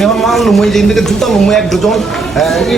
আমি এখন মাল লুমু এই দিকে জুতা লুমু এক দুজন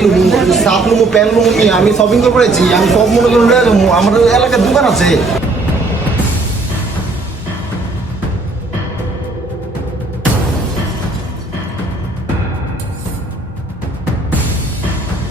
লুমু সাত লুমু প্যান লুমু নিয়ে আমি শপিং করে পড়েছি আমি সব মনে করে আমার এলাকার দোকান আছে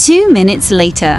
Two minutes later.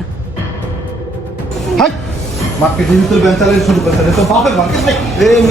হাই মার্কেটের ভিতরে ব্যান শুরু করছে তো বাপের মার্কেট নাকি এই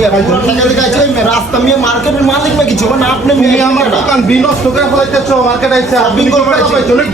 টাকা দিকে আছে রাস্তা মিয়া মার্কেটের মালিক না কিছু না আপনি মিয়া আমার দোকান বিনষ্ট করে ফেলাইতেছো মার্কেট আইছে শপিং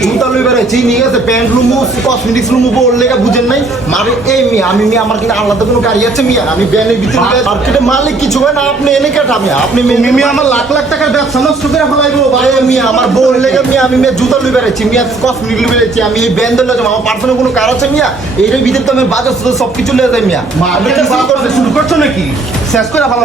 জুতা লই বেড়াইছি নিয়ে গেছে প্যান্ট লুমু কসমেটিক্স লুমু বল লেগে বুঝেন নাই। মারে এই মিয়া আমি মিয়া আমার কিন্তু আলাদা কোনো গাড়ি আছে মিয়া। আমি ব্যানের ভিতরে মার্কেটের মালিক কিছু না আপনি এনে কেটা মিয়া আপনি মিয়া আমার লাখ লাখ টাকার ব্যবসা নষ্ট করে ফেলাইবো ভাই মিয়া আমার বল লেগে মিয়া আমি মিয়া জুতা লই বেড়াইছি মিয়া কসমেটিক লই বেড়াইছি আমি এই ব্যান্ড লই আমার পার্সোনাল কোনো কার আছে মিয়া? এর ভিতরে তো আমি বাজার সব কিছু লয়ে যাই মিয়া। মার্কেট করতে শুরু করছ নাকি? শেষ করে ভালো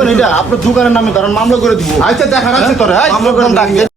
আমি আপনি দোকানের নামে ধরেন মামলা করে দিব। আচ্ছা দেখা যাচ্ছে তোরে। মামলা করে ডাক